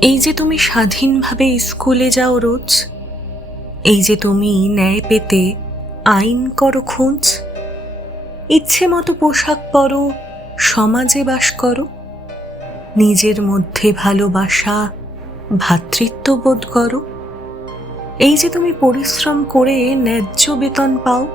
এই যে তুমি স্বাধীনভাবে স্কুলে যাও রোজ, এই যে তুমি ন্যায় পেতে আইন করো খোঁজ, ইচ্ছে মতো পোশাক পরো, সমাজে বাস করো, নিজের মধ্যে ভালোবাসা ভ্রাতৃত্ব বোধ করো। এই যে তুমি পরিশ্রম করে ন্যায্য বেতন পাও,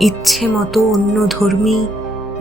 ইচ্ছে মতো অন্য ধর্মী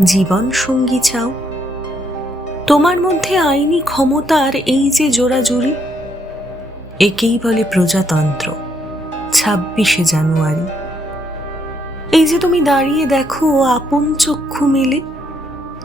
জীবন সঙ্গী চাও। তোমার মধ্যে আইনি ক্ষমতার এই যে জোড়াজুড়ি, একেই বলে প্রজাতন্ত্র, ছাব্বিশে জানুয়ারি। এই যে তুমি দাঁড়িয়ে দেখো আপন চক্ষু মেলে,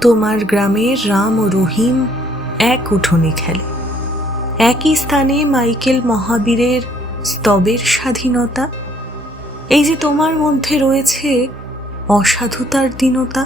তোমার গ্রামের রাম ও রহিম এক উঠোনে খেলে। একই স্থানে মাইকেল মহাবীরের স্তবের স্বাধীনতা, এই যে তোমার মধ্যে রয়েছে অসাধুতার দীনতা,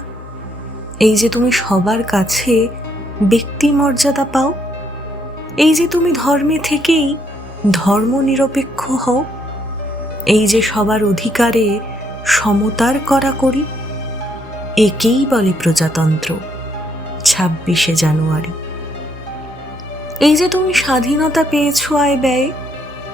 এই যে তুমি সবার কাছে ব্যক্তি মর্যাদা পাও? এই যে তুমি ধর্মে থেকেই ধর্ম নিরপেক্ষ হও, এই যে সবার অধিকারে সমতার করা করি, একেই বলে প্রজাতন্ত্র, ছাব্বিশে জানুয়ারি। এই যে তুমি স্বাধীনতা পেয়েছ আয় ব্যয়,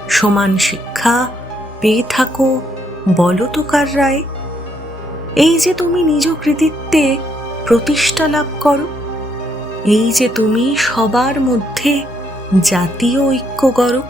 সমান শিক্ষা পেয়ে থাকো, বলো তো কার রায়? এই যে তুমি নিজ কৃতিত্বে প্রতিষ্ঠা লাভ করো এই যে তুমি সবার মধ্যে জাতীয় ঐক্য করো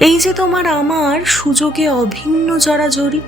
এই যে তোমার আমার সুযোগে অভিন্ন জড়াজড়ি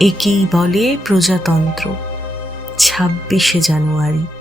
একেই বলে প্রজাতন্ত্র, ছাব্বিশে জানুয়ারি।